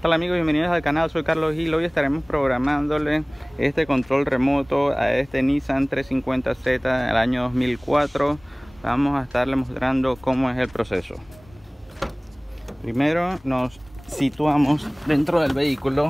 tal amigos? Bienvenidos al canal, soy Carlos Gil. Hoy estaremos programándole este control remoto a este Nissan 350Z del año 2004. Vamos a estarle mostrando cómo es el proceso. Primero nos situamos dentro del vehículo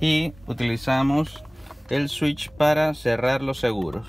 y utilizamos el switch para cerrar los seguros.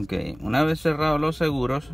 Ok, una vez cerrados los seguros,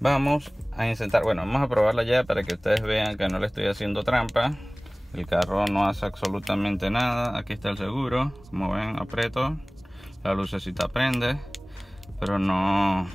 vamos a intentar, bueno, vamos a probarla ya para que ustedes vean que no le estoy haciendo trampa. El carro no hace absolutamente nada. Aquí está el seguro, como ven, aprieto, la lucecita prende, pero no,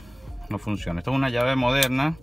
no funciona. Esto es una llave moderna,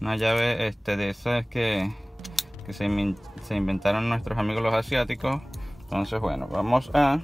una llave este, de esas que, que se inventaron nuestros amigos los asiáticos. Entonces, bueno, vamos a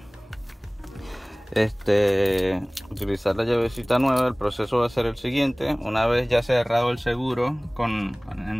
este utilizar la llavecita nueva el proceso va a ser el siguiente. Una vez ya cerrado el seguro con,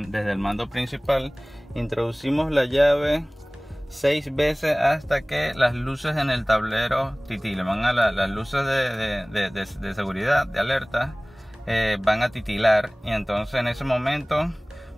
desde el mando principal introducimos la llave seis veces hasta que las luces en el tablero titilen van a las luces de, seguridad de alerta eh, van a titilar. Y entonces en ese momento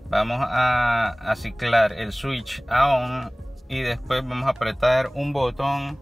vamos a, a ciclar el switch a on y después vamos a apretar un botón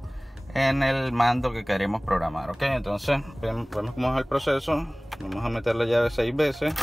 en el mando que queremos programar ok entonces vemos, cómo es el proceso. Vamos a meter la llave seis veces.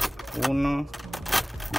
1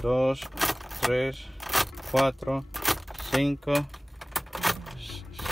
2 3 4 5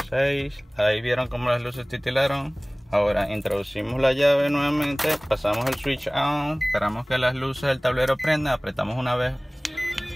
6 ahí vieron cómo las luces titilaron. Ahora introducimos la llave nuevamente. Pasamos el switch on. Esperamos que las luces del tablero prendan. Apretamos una vez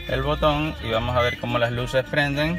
el botón y vamos a ver cómo las luces prenden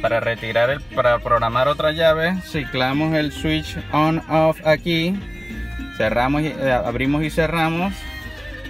para retirar el para programar otra llave ciclamos el switch on off aquí. Cerramos eh, abrimos y cerramos.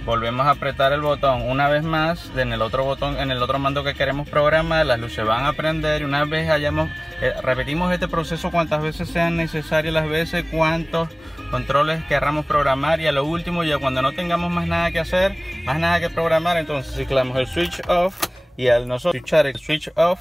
Volvemos a apretar el botón. Una vez más en el otro botón en el otro mando que queremos programar las luces van a prender. Y una vez hayamos eh, repetimos este proceso cuantas veces sean necesarias las veces cuantos controles querramos programar. Y a lo último ya cuando no tengamos más nada que hacer más nada que programar entonces ciclamos el switch off. Y al nosotros switchar el switch off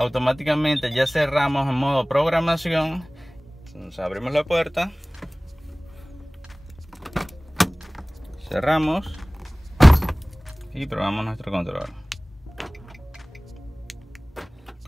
automáticamente ya cerramos en modo programación. Entonces abrimos la puerta. Cerramos. Y probamos nuestro control.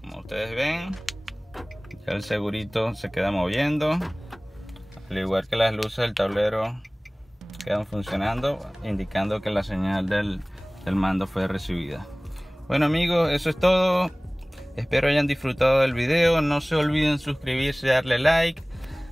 Como ustedes ven ya el segurito se queda moviendo. Al igual que las luces del tablero quedan funcionando indicando que la señal del, del mando fue recibida. Bueno amigos eso es todo Espero hayan disfrutado del video. No se olviden suscribirse darle like.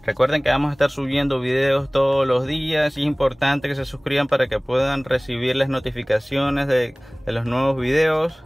Recuerden que vamos a estar subiendo videos todos los días. Es importante que se suscriban para que puedan recibir las notificaciones de, los nuevos videos.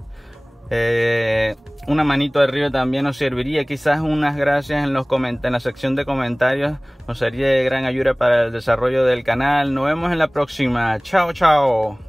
Eh, una manito arriba también nos serviría. Quizás unas gracias en, los en la sección de comentarios nos sería de gran ayuda para el desarrollo del canal. Nos vemos en la próxima. Chao, chao.